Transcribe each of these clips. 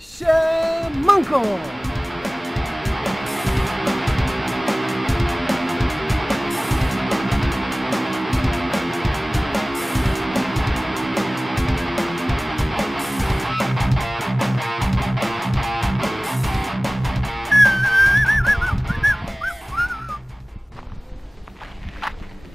Siemanko!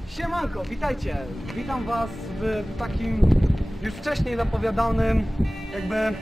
Siemanko, witajcie! Witam Was w takim już wcześniej zapowiadanym jakby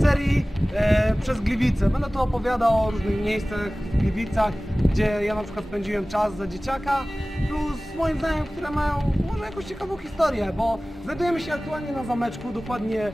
serii e, przez Gliwice. Będę tu opowiadał o różnych miejscach w Gliwicach, gdzie ja na przykład spędziłem czas za dzieciaka, plus moim znajomym, które mają może jakąś ciekawą historię, bo znajdujemy się aktualnie na zameczku, dokładnie e,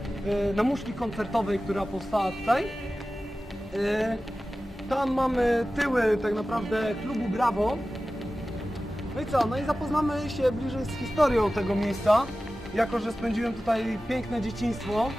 na muszli koncertowej, która powstała tutaj. E, tam mamy tyły tak naprawdę klubu Brawo, no i co? No i zapoznamy się bliżej z historią tego miejsca. Jako, że spędziłem tutaj piękne dzieciństwo.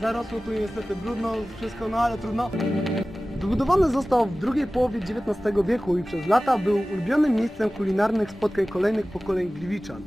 Zarosło tu niestety brudno, wszystko, no ale trudno. Wybudowany został w drugiej połowie XIX wieku i przez lata był ulubionym miejscem kulinarnych spotkań kolejnych pokoleń Gliwiczan.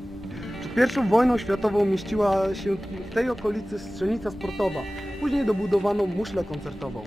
Przed I wojną światową mieściła się w tej okolicy strzelnica sportowa. Później dobudowano muszlę koncertową.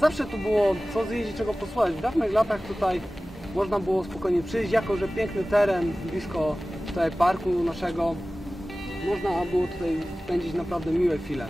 Zawsze tu było co zjeść i czego posłuchać. W dawnych latach tutaj można było spokojnie przyjść, jako że piękny teren blisko tutaj parku naszego. Można było tutaj spędzić naprawdę miłe chwile.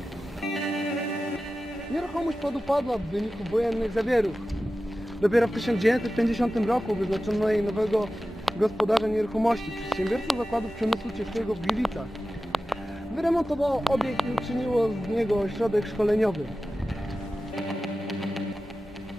Nieruchomość podupadła w wyniku wojennych zawierów. Dopiero w 1950 roku wyznaczono jej nowego gospodarza nieruchomości, przedsiębiorstwo zakładów przemysłu ciężkiego w Gliwicach. Wyremontowało obiekt i uczyniło z niego ośrodek szkoleniowy.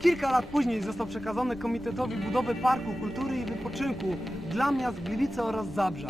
Kilka lat później został przekazany Komitetowi Budowy Parku Kultury i Wypoczynku dla miast Gliwice oraz Zabrza.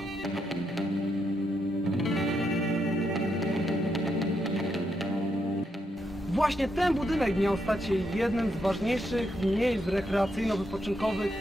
Właśnie ten budynek miał stać się jednym z ważniejszych miejsc rekreacyjno-wypoczynkowych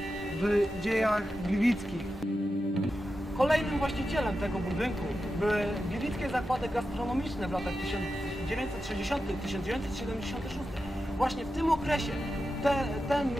w dziejach gliwickich. Kolejnym właścicielem tego budynku były Gliwickie Zakłady Gastronomiczne w latach 1960-1976. Właśnie w tym okresie te, ten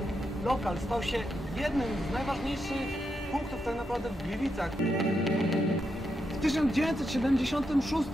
lokal stał się jednym z najważniejszych punktów tak naprawdę w Gliwicach. W 1976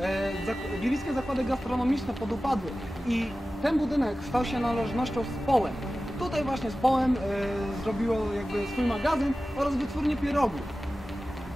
e, Gliwickie Zakłady Gastronomiczne podupadły i ten budynek stał się należnością Społem. Tutaj właśnie Społem e, zrobiło jakby swój magazyn oraz wytwórnię pierogów.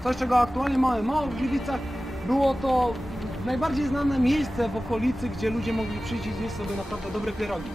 Coś, czego aktualnie mamy mało w Gliwicach, było to najbardziej znane miejsce w okolicy, gdzie ludzie mogli przyjść i zjeść sobie naprawdę dobre pierogi.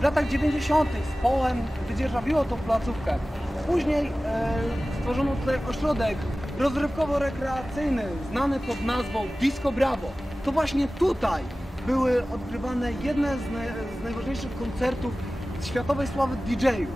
W latach 90. z Połem wydzierżawiło tą placówkę. Później e, stworzono tutaj ośrodek rozrywkowo-rekreacyjny, znany pod nazwą Disco Bravo. To właśnie tutaj były odgrywane jedne z, naj, z najważniejszych koncertów światowej sławy DJ-ów.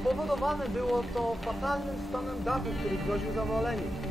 Spowodowane było to fatalnym stanem dachu, który groził zawaleniem.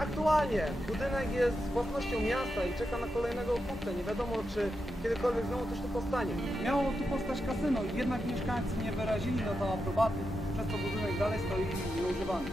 Aktualnie budynek jest własnością miasta i czeka na kolejnego kupca. Nie wiadomo, czy kiedykolwiek znowu coś tu powstanie. Miało tu powstać kasyno, jednak mieszkańcy nie wyrazili na to aprobaty, przez to budynek dalej stoi nieużywany.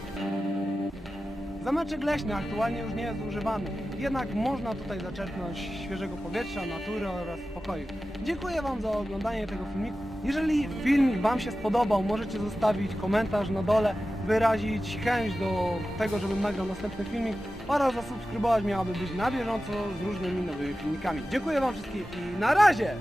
Zameczek leśny aktualnie już nie jest używany, jednak można tutaj zaczerpnąć świeżego powietrza, natury oraz spokoju. Dziękuję Wam za oglądanie tego filmiku. Jeżeli filmik Wam się spodobał, możecie zostawić komentarz na dole, wyrazić chęć do tego, żebym nagrał następny filmik oraz zasubskrybować mnie, aby być na bieżąco z różnymi nowymi filmikami. Dziękuję Wam wszystkim i na razie!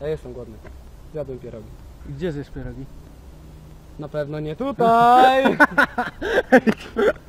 Ja jestem głodny. Zjadłem pierogi. Gdzie zjesz pierogi? Na pewno nie tutaj!